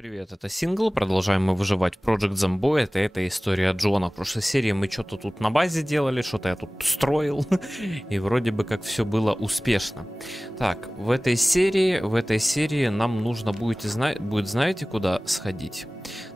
Привет, это сингл, продолжаем мы выживать Project Zomboid, это, это история Джона. В прошлой серии мы что-то тут на базе делали, что-то я тут строил, и вроде бы как все было успешно. Так, в этой серии, в этой серии нам нужно будет, зна будет знаете, куда сходить?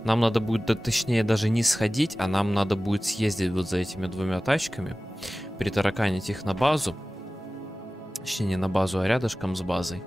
Нам надо будет, да, точнее, даже не сходить, а нам надо будет съездить вот за этими двумя тачками, притараканить их на базу, точнее не на базу, а рядышком с базой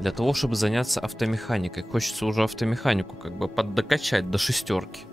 для того, чтобы заняться автомеханикой. Хочется уже автомеханику как бы поддокачать до шестерки.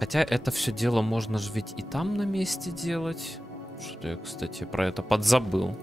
Хотя это все дело можно же ведь и там на месте делать. Что я, кстати, про это подзабыл.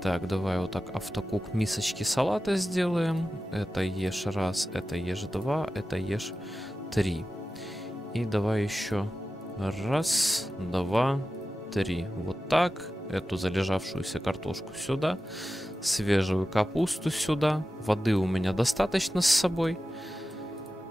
Так, давай вот так автокук мисочки салата сделаем. Это ешь раз, это ешь два, это ешь три. И давай еще раз, два, три. Вот так. Эту залежавшуюся картошку сюда свежую капусту сюда. Воды у меня достаточно с собой.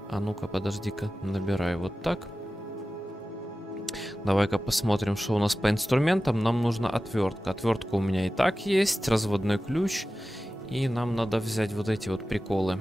А ну-ка, подожди-ка, набирай вот так. Давай-ка посмотрим, что у нас по инструментам. Нам нужна отвертка. Отвертка у меня и так есть, разводной ключ. И нам надо взять вот эти вот приколы.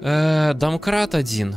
Э -э, домкрат один.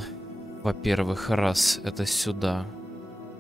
Во-первых, раз, это сюда.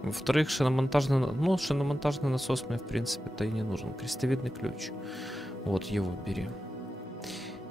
Во-вторых, шиномонтажный, ну, шиномонтажный насос мне, в принципе-то и не нужен. Крестовидный ключ. Вот его бери.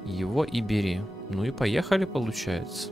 Его и бери. Ну и поехали, получается.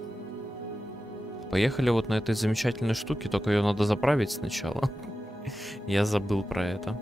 Поехали вот на этой замечательной штуке, только ее надо заправить сначала. Я забыл про это.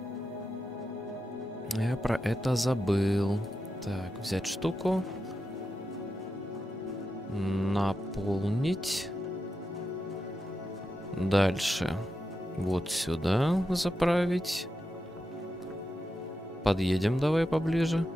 Я про это забыл. Так, взять штуку. Наполнить. Дальше. Вот сюда заправить. Подъедем давай поближе.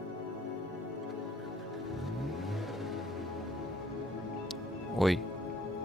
Ой.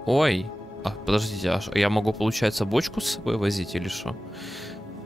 Ой. А, подождите, а я могу, получается, бочку с собой возить или что?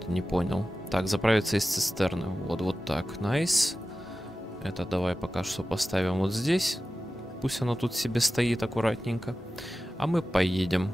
Не понял. Так, заправиться из цистерны. Вот, вот так. Nice. Это давай пока что поставим вот здесь. Пусть оно тут себе стоит аккуратненько. А мы поедем.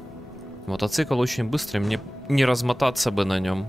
Мотоцикл очень быстрый, мне не размотаться бы на нем.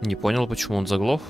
Не понял, почему он заглох.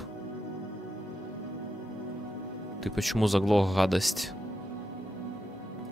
Ты почему заглох, гадость?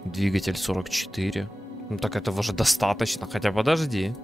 Двигатель 44. Ну так этого же достаточно, хотя подожди.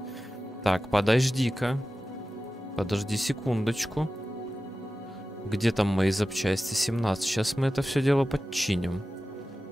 Так, подожди-ка. Подожди секундочку. Где там мои запчасти? 17. Сейчас мы это все дело починим.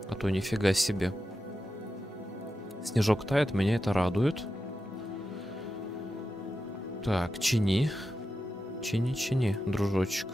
А то нифига себе. Снежок тает, меня это радует. Так, чини. Чини, чини, дружочек.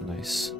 Nice.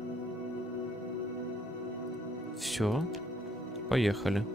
Все. Поехали.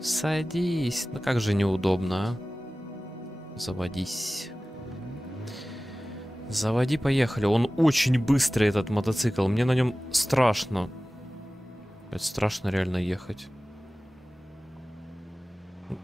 Садись. Ну как же неудобно, а? Заводись. Заводи, поехали. Он очень быстрый, этот мотоцикл. Мне на нем страшно. Это страшно реально ехать.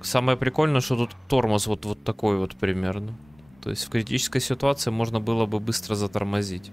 Самое прикольное, что тут тормоз вот, вот такой вот примерно. То есть в критической ситуации можно было бы быстро затормозить.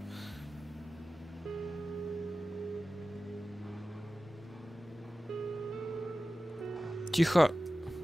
Тихо.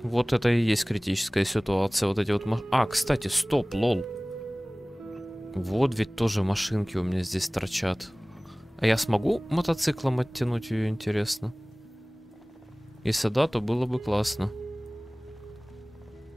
Вот это и есть критическая ситуация. Вот эти вот... А, кстати, стоп, лол. Вот ведь тоже машинки у меня здесь торчат. А я смогу мотоциклом оттянуть ее, интересно? Если да, то было бы классно.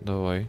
Давай.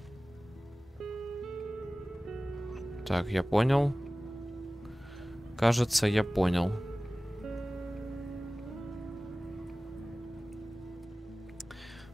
Так, я понял. Кажется, я понял.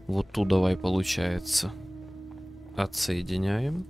Вот ту давай получается. Отсоединяем.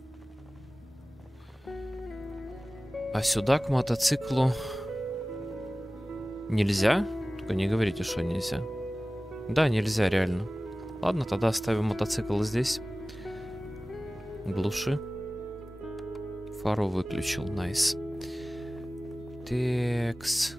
А сюда к мотоциклу нельзя? Только не говорите, что нельзя. Да, нельзя, реально. Ладно, тогда оставим мотоцикл здесь. Глуши. Фару выключил, найс. Текс.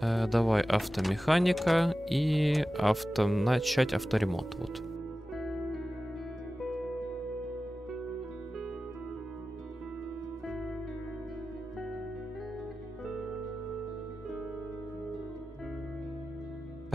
Э, давай автомеханика и авто... начать авторемонт. Вот.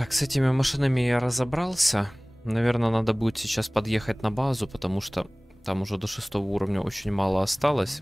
Так, с этими машинами я разобрался. Наверное, надо будет сейчас подъехать на базу, потому что Там уже до шестого уровня очень мало осталось.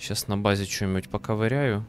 Сейчас на базе что-нибудь поковыряю.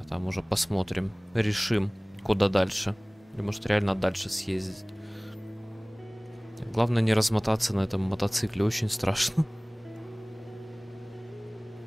А там уже посмотрим. Решим, куда дальше. Или может реально дальше съездить. Главное не размотаться на этом мотоцикле. Очень страшно.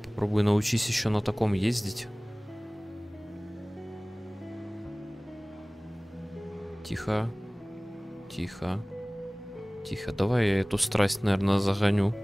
Попробуй научись еще на таком ездить. Тихо. Тихо. Тихо. Давай я эту страсть, наверное, загоню.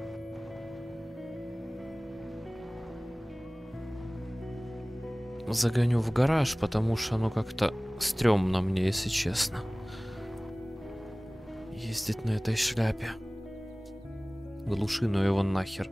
Загоню в гараж, потому что оно как-то стрёмно мне, если честно. Ездить на этой шляпе. Глуши, но его нахер.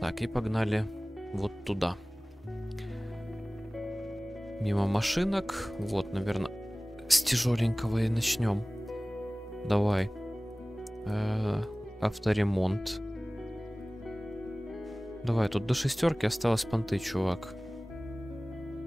Так, и погнали вот туда. Мимо машинок. Вот, наверное, с тяжеленького и начнем. Давай. Э авторемонт. Давай, тут до шестерки осталось понты, чувак.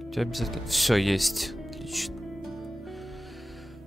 У тебя обязательно... Все, есть. Отлично.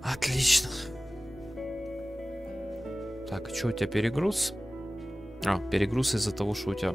Отлично. Так, что у тебя перегруз? А, перегруз из-за того, что у тебя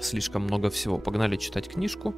слишком много всего. Погнали читать книжку.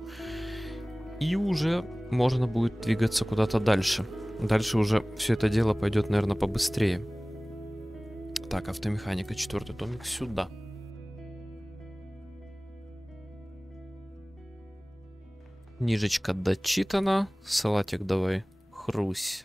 И уже можно будет двигаться куда-то дальше. Дальше уже все это дело пойдет, наверное, побыстрее. Так, автомеханика, четвертый томик сюда. Книжечка дочитана. Салатик давай. Хрусь.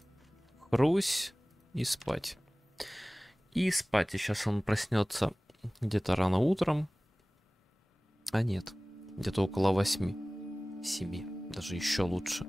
Хрусь. И спать. И спать. И сейчас он проснется где-то рано утром. А нет. Где-то около восьми. Семи. Даже еще лучше.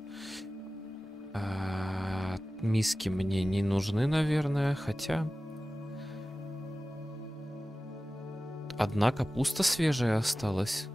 А, миски мне не нужны, наверное. Хотя... Одна капуста свежая осталась.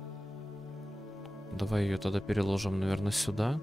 Давай ее тогда переложим, наверное, сюда.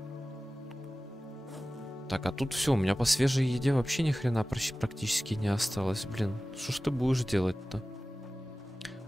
Так, а тут все, у меня по свежей еде вообще ни хрена практически не осталось. Блин, что ж ты будешь делать-то?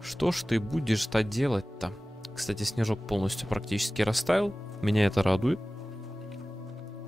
Что ж ты будешь-то делать-то? Кстати, снежок полностью практически растаял. Меня это радует.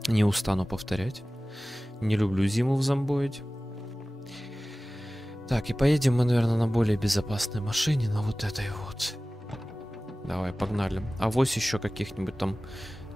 Не устану повторять. Не люблю зиму в Замбоиде. Так, и поедем мы, наверное, на более безопасной машине, на вот этой вот. Давай, погнали. А вось еще каких-нибудь там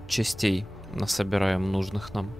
частей насобираем нужных нам.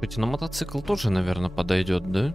Слушайте, на мотоцикл тоже, наверное, подойдет, да?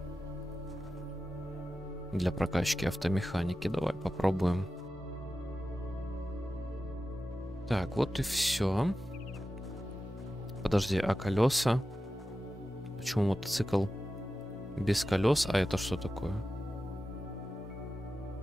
Для прокачки автомеханики. Давай попробуем. Так, вот и все. Подожди, а колеса? Почему мотоцикл без колес? А это что такое?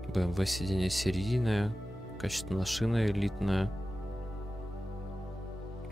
BMW сиденье серийное. Качество шина элитная.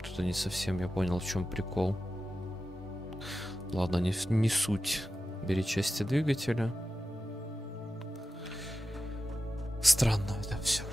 Что-то не совсем я понял, в чем прикол. Ладно, не, не суть. Бери части двигателя. Странно это все.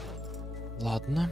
Ладно.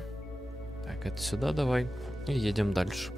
Так, это сюда давай. И едем дальше.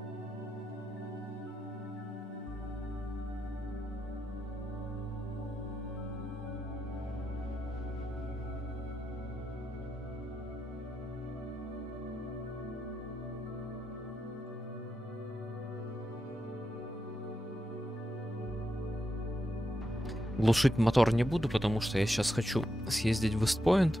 Глушить мотор не буду, потому что я сейчас хочу съездить в Вестпоинт.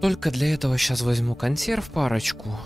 Только для этого сейчас возьму консерв парочку.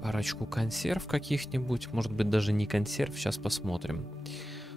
Парочку консерв каких-нибудь. Может быть даже не консерв, сейчас посмотрим.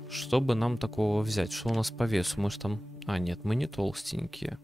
Чтобы нам такого взять? Что у нас по весу? Мы же там... А, нет, мы не толстенькие.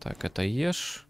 Так, это ешь.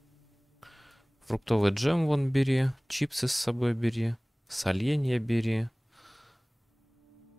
Фруктовый джем вон бери. Чипсы с собой бери. Соленья бери.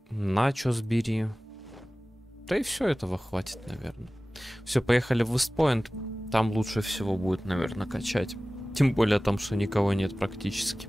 Начос бери. Да и все этого хватит, наверное. Все, поехали в Вестпоинт. Там лучше всего будет, наверное, качать. Тем более там, что никого нет практически.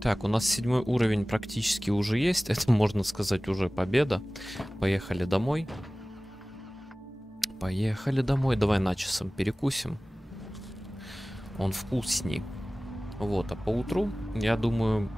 Так, у нас седьмой уровень практически уже есть. Это, можно сказать, уже победа. Поехали домой. Поехали домой. Давай начесом перекусим. Он вкусней. Вот, а по утру, я думаю,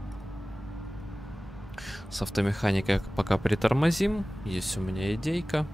с автомеханикой пока притормозим. Есть у меня идейка.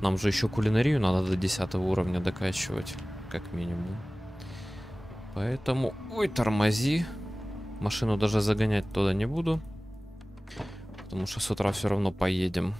Нам же еще кулинарию надо до 10 уровня докачивать, как минимум. Поэтому, ой, тормози. Машину даже загонять туда не буду. Потому что с утра все равно поедем.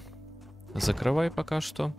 Закрывай пока что.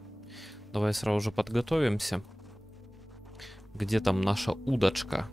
Давай сразу же подготовимся. Где там наша удочка?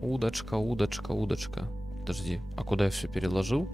Удочка, удочка, удочка. Подожди, а куда я все переложил?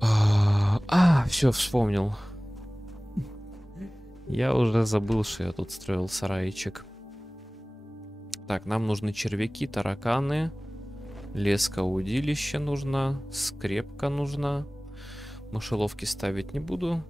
А, а все, вспомнил. Я уже забыл, что я тут строил сарайчик. Так, нам нужны червяки, тараканы. Леска удилище нужна. Скрепка нужна. Мышеловки ставить не буду.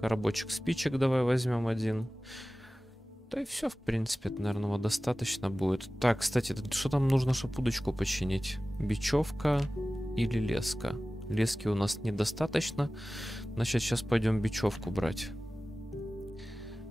Коробочек спичек давай возьмем один. Да и все, в принципе, это, наверное, достаточно будет. Так, кстати, что там нужно, чтобы удочку починить? Бечевка или леска? Лески у нас недостаточно. Значит, сейчас пойдем бечевку брать.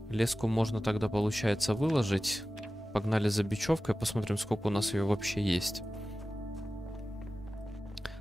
Леску можно тогда, получается, выложить. Погнали за бечевкой, посмотрим, сколько у нас ее вообще есть.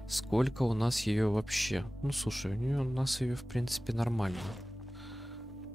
Сколько у нас ее вообще? Ну, слушай, у, нее, у нас ее, в принципе, нормально.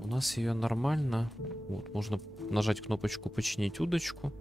У нас ее нормально. Вот, можно нажать кнопочку «Починить удочку».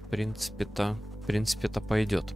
В принципе-то, в принципе-то пойдет.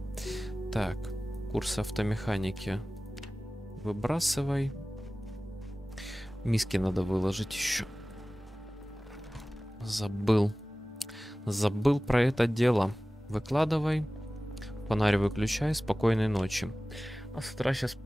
Так, курс автомеханики выбрасывай. Миски надо выложить еще. Забыл. Забыл про это дело. Выкладывай. Фонарь выключай. Спокойной ночи. А с утра сейчас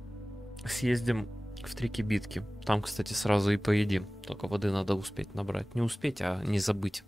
съездим в три кибитки. Там, кстати, сразу и поедим. Только воды надо успеть набрать. Не успеть, а не забыть.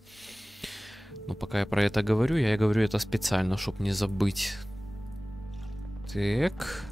Но пока я про это говорю, я и говорю это специально, чтобы не забыть. Так.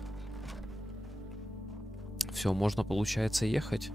Все, можно, получается, ехать.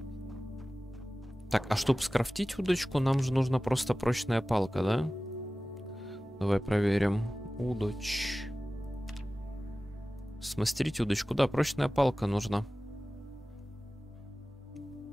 Так, а чтобы скрафтить удочку, нам же нужна просто прочная палка, да? Давай проверим. Удочь. Смастерить удочку. Да, прочная палка нужна.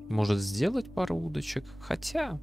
Может сделать пару удочек? Хотя...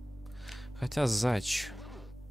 Хотя зач.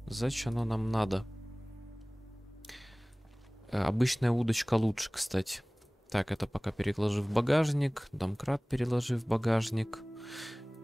Зач оно нам надо. Э, обычная удочка лучше, кстати. Так, это пока переложи в багажник. Домкрат переложи в багажник.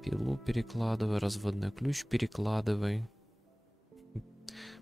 Пилу перекладывай. Разводной ключ перекладывай.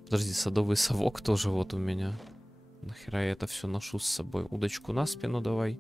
Подожди, садовый совок тоже вот у меня. Нахера я это все ношу с собой? Удочку на спину давай.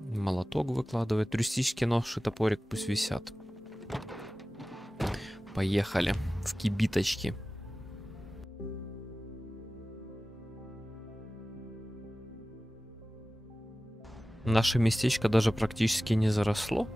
Молоток выкладывай. Туристический нож и топорик пусть висят. Поехали. В кибиточки. Наше местечко даже практически не заросло.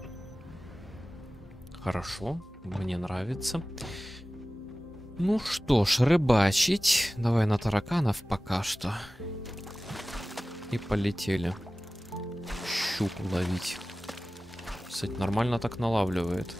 Хорошо, мне нравится. Ну что ж, рыбачить. Давай на тараканов пока что. И полетели. Щуку ловить. Кстати, нормально так налавливает.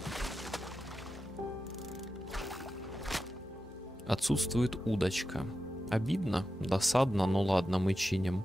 Отсутствует удочка. Обидно, досадно, но ладно, мы чиним.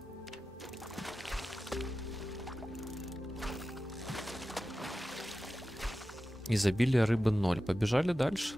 Изобилие рыбы 0. Побежали дальше.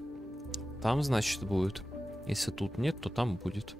Там, значит, будет. Если тут нет, то там будет.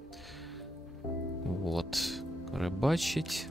Вот. Рыбачить.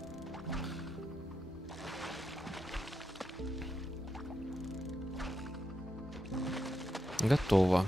Готово.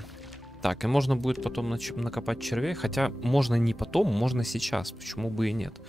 Так, и можно будет потом накопать червей. Хотя можно не потом, можно сейчас. Почему бы и нет.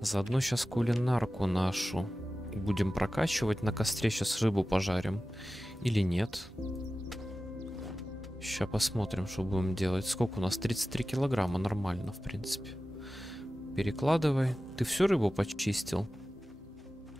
Заодно сейчас кулинарку нашу будем прокачивать. На костре сейчас рыбу пожарим. Или нет? Сейчас посмотрим, что будем делать. Сколько у нас? 33 килограмма. Нормально, в принципе. Перекладывай. Ты всю рыбу почистил?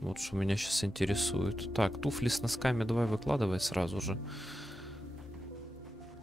Вот что меня сейчас интересует. Так, туфли с носками давай выкладывай сразу же.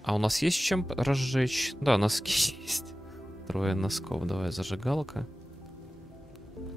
А у нас есть чем разжечь? Да, носки есть. Трое носков. Давай, зажигалка.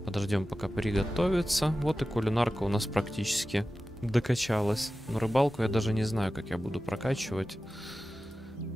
Подождем, пока приготовится. Вот и кулинарка у нас практически докачалась. Но рыбалку я даже не знаю, как я буду прокачивать.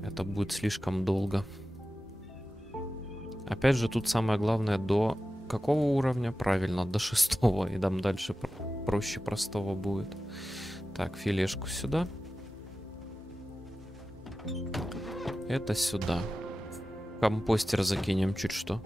Это будет слишком долго. Опять же, тут самое главное до какого уровня? Правильно, до шестого. И там дальше проще простого будет. Так, филешку сюда. Это сюда. компостер закинем чуть что.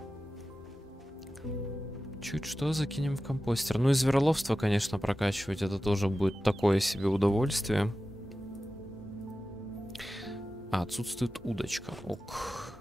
Чуть что закинем в компостер. Ну и звероловство, конечно, прокачивать. Это тоже будет такое себе удовольствие. А, отсутствует удочка. Ок.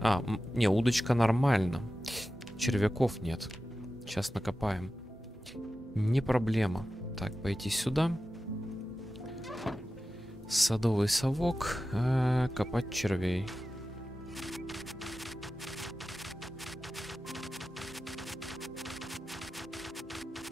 А, не, удочка нормально. Червяков нет. Сейчас накопаем. Не проблема. Так, пойти сюда. Садовый совок. А, копать червей.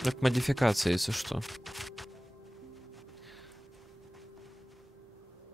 Это модификация, если что.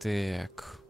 Так.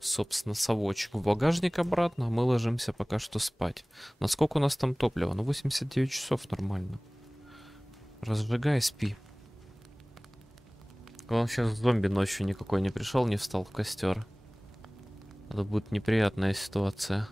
Собственно, совочек в багажник обратно, а мы ложимся пока что спать. Насколько у нас там топлива? Ну, 89 часов нормально. Разжигай, спи. Главное, сейчас зомби ночью никакой не пришел, не встал в костер. Это будет неприятная ситуация.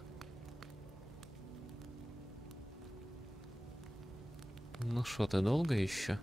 Ну что, ты долго еще?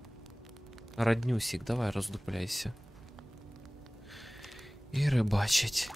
Роднюсик, давай раздупляйся. И рыбачить.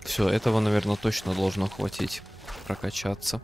Все, этого, наверное, точно должно хватить прокачаться.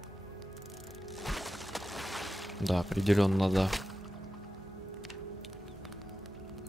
Да, определенно, да.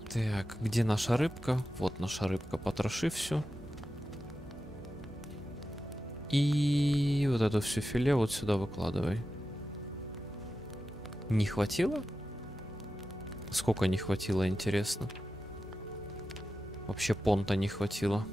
Так, где наша рыбка? Вот наша рыбка, потроши все. И вот это все филе вот сюда выкладывай. Не хватило? Сколько не хватило, интересно. Вообще понта не хватило.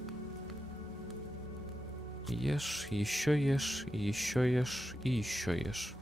Ешь, еще ешь, еще ешь и еще ешь.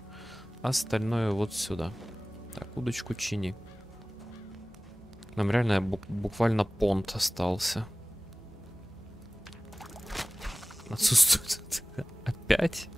Остальное вот сюда. Так, удочку чини. Нам реально буквально понт остался. Отсутствует. Опять?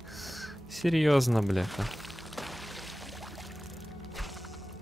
Серьезно, бляха.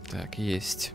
Так, есть.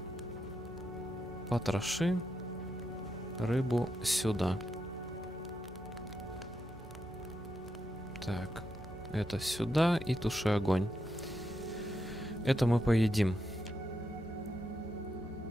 Потроши рыбу сюда. Так, это сюда и туши огонь. Это мы поедим.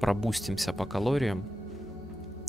Пробустимся по калориям.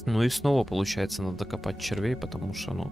Ну и снова, получается, надо копать червей, потому что, ну,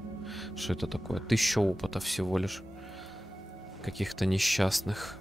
что это такое? Тысяча опыта всего лишь. Каких-то несчастных.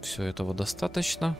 Все этого достаточно.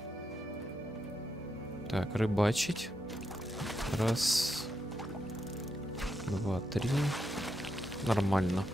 Так, рыбачить. Раз. Два, три. Нормально.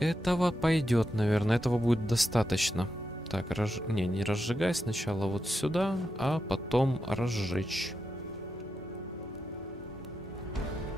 Этого пойдет, наверное. Этого будет достаточно. Так, разж... не, не разжигай сначала вот сюда, а потом разжечь.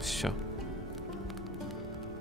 Все.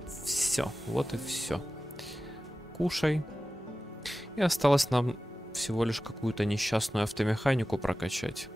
Все, вот и все. Кушай. И осталось нам всего лишь какую-то несчастную автомеханику прокачать.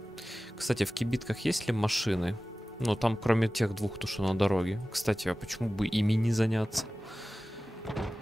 Кстати, в кибитках есть ли машины? Ну, там кроме тех двух, то что на дороге. Кстати, а почему бы ими не заняться?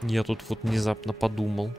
Я тут вот внезапно подумал.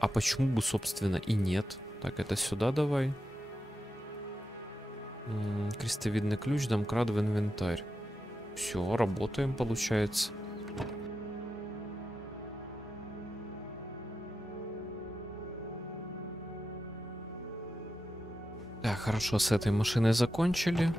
А почему бы, собственно, и нет? Так, это сюда давай. М -м, крестовидный ключ, домкрат в инвентарь. Все, работаем, получается. Так, хорошо, с этой машиной закончили.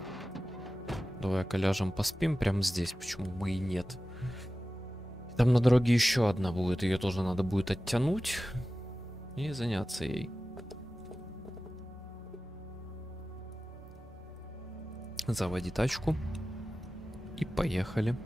Давай-ка ляжем поспим прямо здесь, почему бы и нет. Там на дороге еще одна будет, ее тоже надо будет оттянуть и заняться ей. Заводи тачку. И поехали.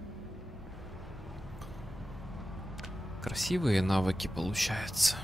Красивые навыки получаются.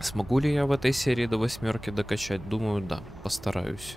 Смогу ли я в этой серии до восьмерки докачать? Думаю, да. Постараюсь.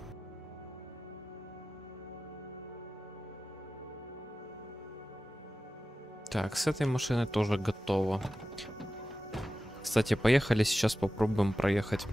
Так, с этой машиной тоже готово. Кстати, поехали сейчас попробуем проехать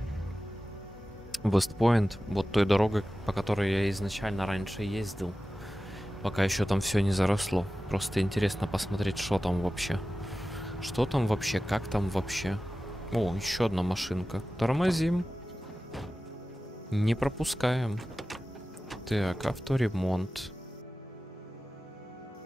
Вестпоинт. Вот той дорогой, по которой я изначально раньше ездил. Пока еще там все не заросло. Просто интересно посмотреть, что там вообще. Что там вообще, как там вообще. О, еще одна машинка. Тормозим. Не пропускаем. Так, авторемонт.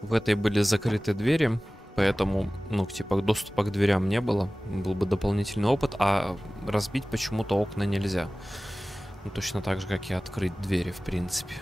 В этой были закрыты двери, поэтому, ну, типа, доступа к дверям не было. Был бы дополнительный опыт, а разбить почему-то окна нельзя. Ну, точно так же, как и открыть двери, в принципе.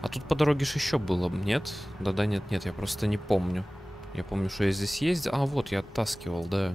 А тут по дороге же еще было, нет? Да-да, нет-нет, я просто не помню. Я помню, что я здесь ездил. А, вот, я оттаскивал, да.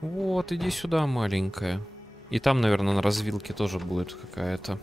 Вот, иди сюда, маленькая. И там, наверное, на развилке тоже будет какая-то...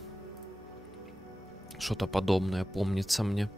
Что-то подобное, помнится мне.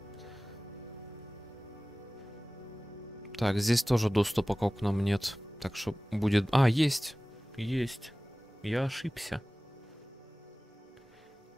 Так, здесь тоже доступа к окнам нет. Так что будет... А, есть. Есть. Я ошибся.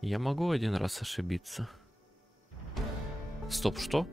Я могу один раз ошибиться. Стоп, что?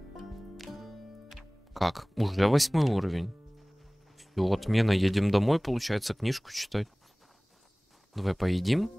Как? Уже восьмой уровень. Все, отмена. Едем домой, получается, книжку читать. Давай поедим.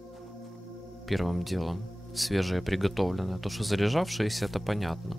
Первым делом. Свежее, приготовленное. То, что заряжавшееся, это понятно.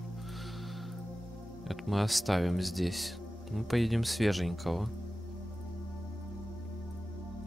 Это мы оставим здесь. Мы поедим свеженького.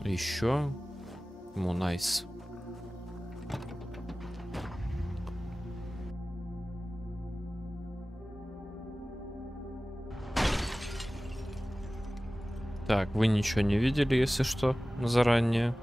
Еще. Ну, найс. Так, вы ничего не видели, если что, заранее.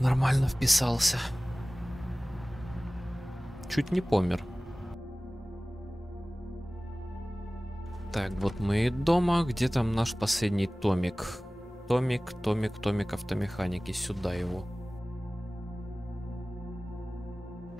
Нормально вписался. Чуть не помер. Так, вот мы дома. Где там наш последний томик? Томик, томик, томик автомеханики. Сюда его.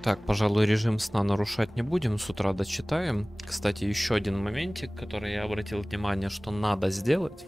Так, пожалуй, режим сна нарушать не будем. С утра дочитаем. Кстати, еще один моментик, который я обратил внимание, что надо сделать.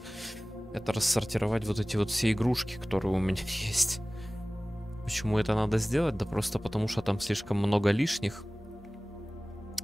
Это рассортировать вот эти вот все игрушки, которые у меня есть. Почему это надо сделать? Да просто потому, что там слишком много лишних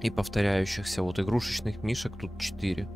и повторяющихся вот игрушечных мишек тут 4.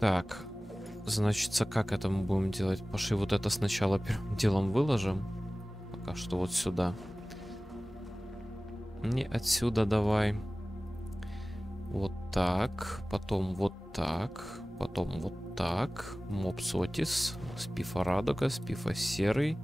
Так, значит, как это мы будем делать? Пошли вот это сначала первым делом выложим. Пока что вот сюда. Не отсюда давай. Вот так. Потом вот так. Потом вот так. Мопсотис. Спифа радуга. Спифа серый.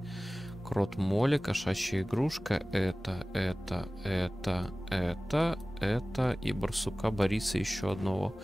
Крот Моли, кошачья игрушка, это, это, это, это, это и барсука Бориса еще одного.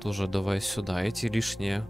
Тоже давай сюда. Эти лишние.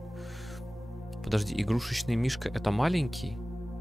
Подожди, игрушечный мишка это маленький?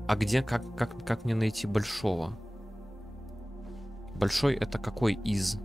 А где, как, как, как мне найти большого? Большой это какой из?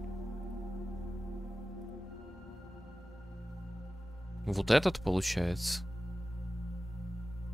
Вот этот получается?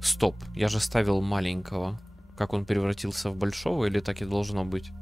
Стоп, я же ставил маленького. Как он превратился в большого или так и должно быть?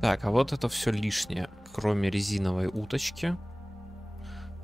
Так, а вот это все лишнее, кроме резиновой уточки.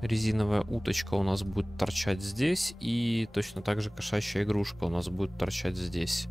Резиновая уточка у нас будет торчать здесь, и точно так же кошачья игрушка у нас будет торчать здесь.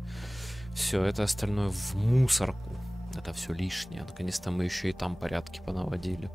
Все, это остальное в мусорку. Это все лишнее. Наконец-то мы еще и там порядки понаводили.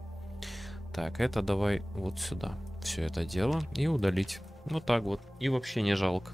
Так, это давай вот сюда. Все это дело. И удалить. Ну так вот. И вообще не жалко.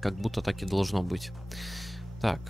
Как будто так и должно быть. Так.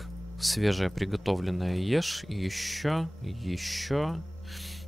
Свежее приготовленное ешь. И еще. Еще.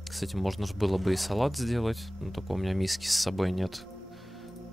Кстати, можно же было бы и салат сделать. Но только у меня миски с собой нет.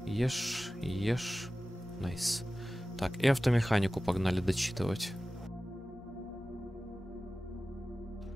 Ешь, ешь. Nice. Так, и автомеханику погнали дочитывать.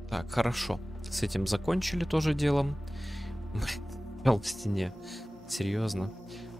Так, хорошо. С этим закончили тоже делом. в стене. Серьезно.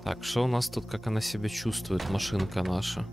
Так, что у нас тут, как она себя чувствует, машинка наша?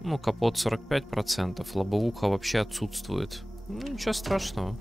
Ну, капот 45%, лобовуха вообще отсутствует. Ну, ничего страшного.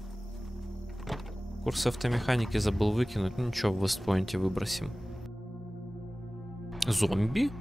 Курс автомеханики забыл выкинуть. Ну, ничего, в Вестпойнте выбросим. Зомби?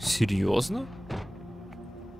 Серьезно?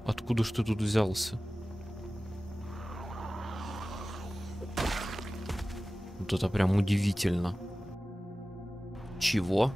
Откуда ж ты тут взялся? Вот это прям удивительно. Чего?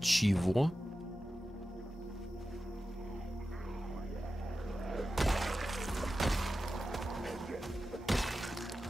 Чего?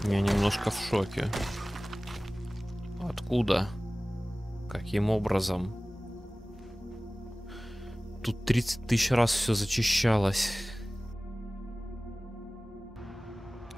Я немножко в шоке. Откуда? Каким образом? Тут 30 тысяч раз все зачищалось.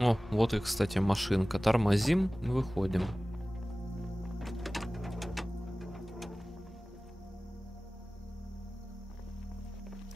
О, вот и, кстати, машинка. Тормозим, выходим.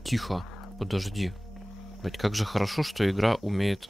Тихо, подожди. Ведь как же хорошо, что игра умеет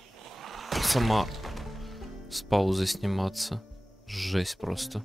сама с паузы сниматься. Жесть просто.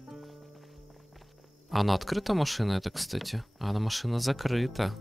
Она открыта машина это, кстати? Она машина закрыта.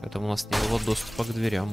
Поэтому у нас не было доступа к дверям.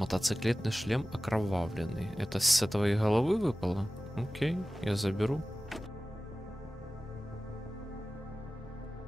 Мотоциклетный шлем окровавленный. Это с и головы выпало? Окей, я заберу.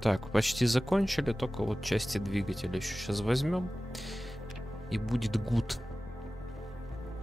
Так, почти закончили, только вот части двигателя еще сейчас возьмем. И будет гуд.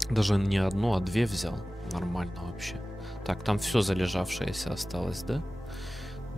Даже не одно, а две взял. Нормально вообще. Так, там все залежавшееся осталось, да?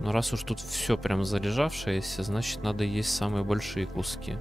Но раз уж тут все прям залежавшееся, значит надо есть самые большие куски.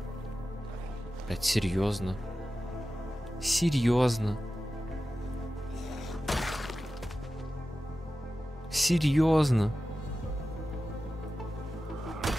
Блять, серьезно. Серьезно. Серьезно.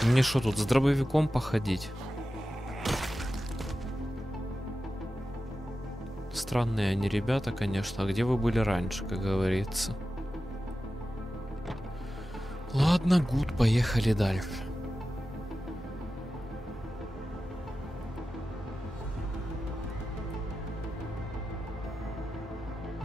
Мне что тут, с дробовиком походить? Странные они ребята, конечно. А где вы были раньше, как говорится? Ладно, гуд, поехали дальше.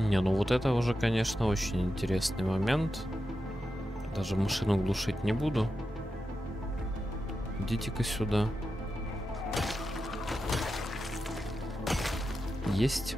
Не, ну вот это уже, конечно, очень интересный момент. Даже машину глушить не буду. Идите-ка сюда. Есть.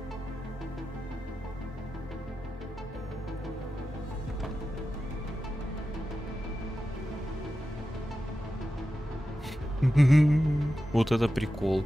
Вот это прикол.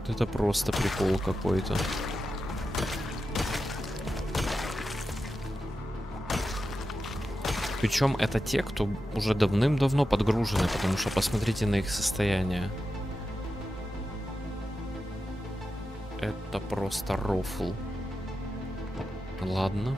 Вот это просто прикол какой-то. Причем это те, кто уже давным-давно подгружены, потому что посмотрите на их состояние. Это просто рофл. Ладно.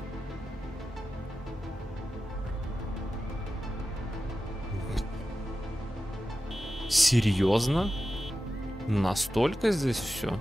Серьезно? Настолько здесь все?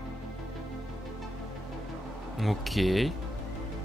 Окей.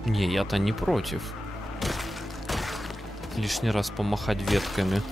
Не, я-то не против лишний раз помахать ветками.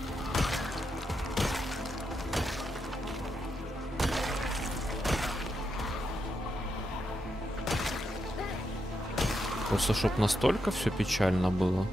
Просто чтоб настолько все печально было.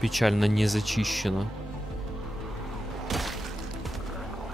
Печально не зачищено.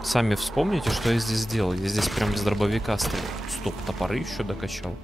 Сами вспомните, что я здесь сделал. Я здесь прям без дробовика стоял. Стоп, топоры еще докачал.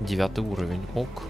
Девятый уровень. Ок.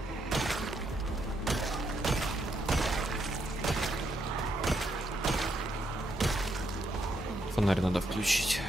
Фонарь надо включить.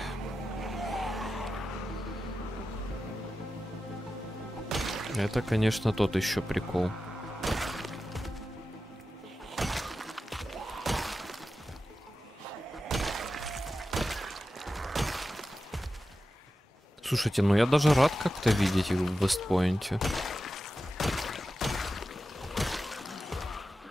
Это, конечно, тот еще прикол. Слушайте, ну я даже рад как-то видеть их в Вестпоинте.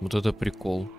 Вот это прикол.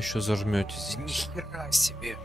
Еще зажметесь. Нихера себе.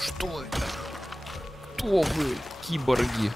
Что это? Кто вы, киборги?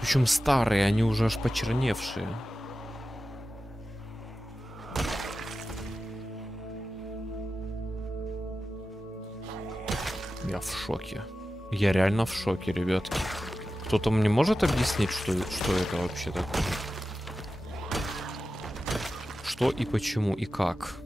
Причем старые, они уже аж почерневшие. Я в шоке. Я реально в шоке, ребятки. Кто-то мне может объяснить, что, что это вообще такое? Что и почему, и как?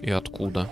И откуда?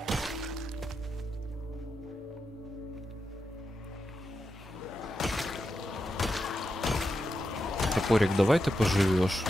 Топорик, давай ты поживешь.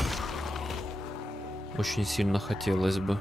Очень сильно хотелось бы.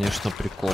Конечно, прикол.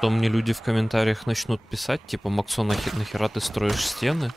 То мне люди в комментариях начнут писать, типа, Максон, нахи- нахера ты строишь стены?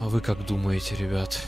А вы как думаете, ребят?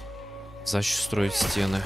Зачем строить стены?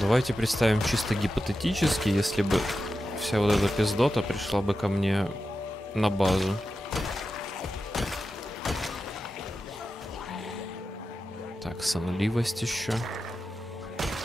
Давайте представим чисто гипотетически, если бы вся вот эта пиздота пришла бы ко мне на базу. Так, сонливость еще.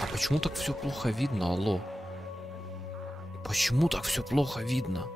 А почему так все плохо видно, алло? Почему так все плохо видно?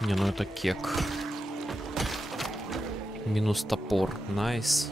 Не, ну это кек. Минус топор. Nice.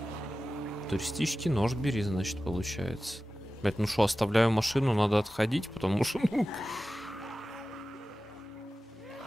Туристический нож бери, значит, получается. Блять, ну что, оставляю машину, надо отходить, потому что, ну...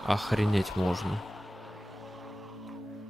Охренеть можно.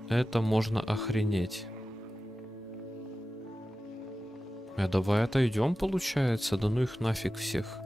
Это можно охренеть. А давай отойдем, получается. Да ну их нафиг всех.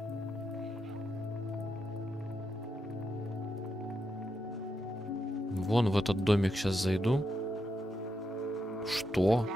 Вон в этот домик сейчас зайду. Что?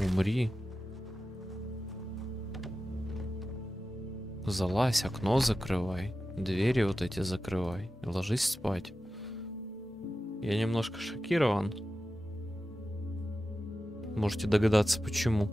Умри. Залазь, окно закрывай. Двери вот эти закрывай. Ложись спать. Я немножко шокирован. Можете догадаться, почему.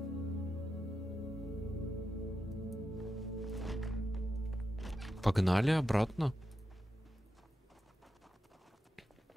Погнали обратно.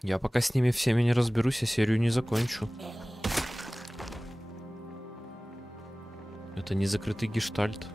Я пока с ними всеми не разберусь, я серию не закончу. Это не закрытый гештальт.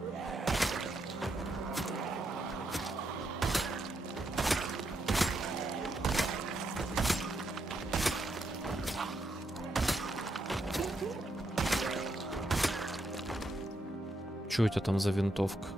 Что у тебя там за винтовка?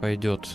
Пойдет.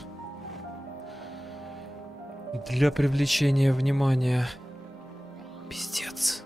Для привлечения внимания. Пиздец.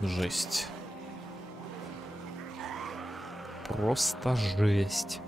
Жесть. Просто жесть.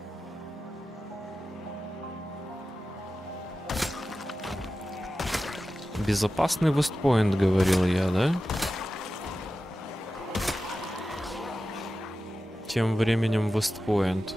Безопасный Вестпоинт, говорил я, да? Тем временем Вестпоинт.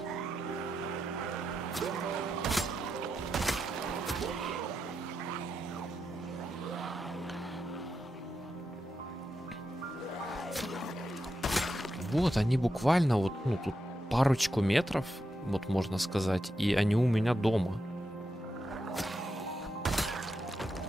Вот, они буквально вот, ну, тут парочку метров, вот можно сказать, и они у меня дома.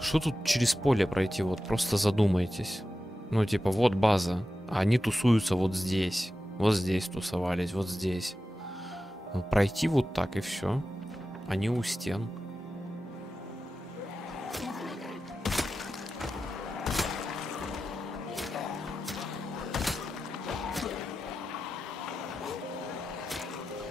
Что тут через поле пройти? Вот просто задумайтесь. Ну, типа, вот база. А они тусуются вот здесь. Вот здесь тусовались, вот здесь. Пройти вот так и все. Они у стен.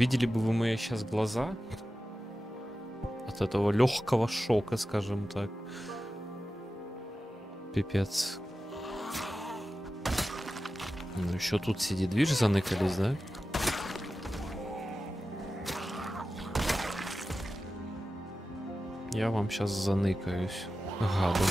Видели бы вы мои сейчас глаза от этого легкого шока, скажем так. Пипец. Ну еще тут сидит, видишь, заныкались, да? Я вам сейчас заныкаюсь, гаду.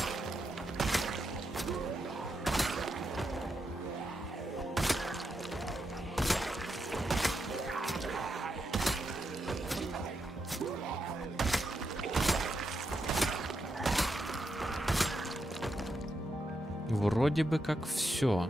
Вроде бы как все.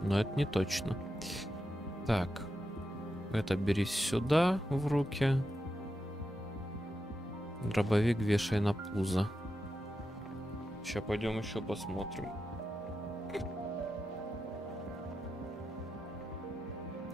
Но это не точно. Так. Это бери сюда в руки. Дробовик вешай на пузо. Сейчас пойдем еще посмотрим.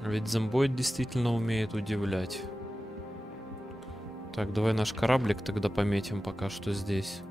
Ведь зомбоид действительно умеет удивлять. Так, давай наш кораблик тогда пометим пока что здесь.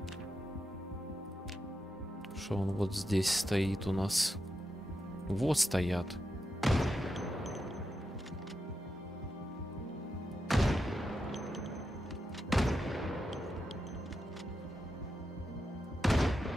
Что он вот здесь стоит у нас. Вот стоят.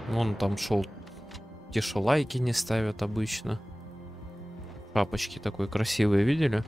Вон там шел. Те, что лайки не ставят обычно. Шапочки такой красивые, видели?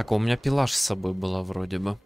Так, а у меня пилаж с собой была вроде бы.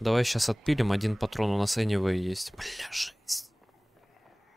Давай сейчас отпилим. Один патрон у нас anyway есть. Бля, жесть.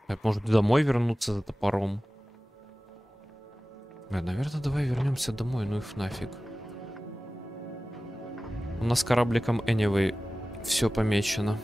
Так, может домой вернуться за топором? Бля, наверное, давай вернемся домой, ну их нафиг. У нас корабликом anyway все помечено.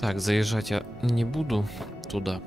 Так, заезжать я не буду туда.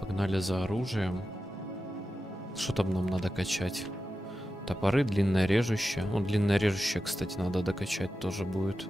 Погнали за оружием. Что там нам надо качать? Топоры, длинное режущее. Ну, длинное режущее, кстати, надо докачать тоже будет.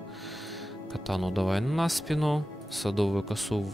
Катану давай на спину. Садовую косу.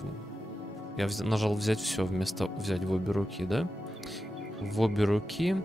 Я вз... нажал взять все вместо взять в обе руки, да? В обе руки.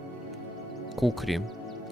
Кукри.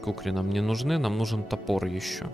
Кукри нам не нужны, нам нужен топор еще.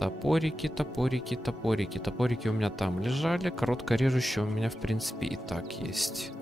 Топорики, топорики, топорики. Топорики у меня там лежали. Короткорежущие у меня, в принципе, и так есть.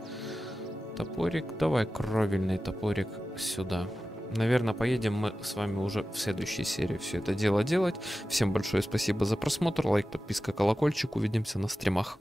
Топорик. Давай кровельный топорик сюда. Наверное, поедем мы с вами уже в следующей серии все это дело делать. Всем большое спасибо за просмотр, лайк, подписка, колокольчик. Увидимся на стримах.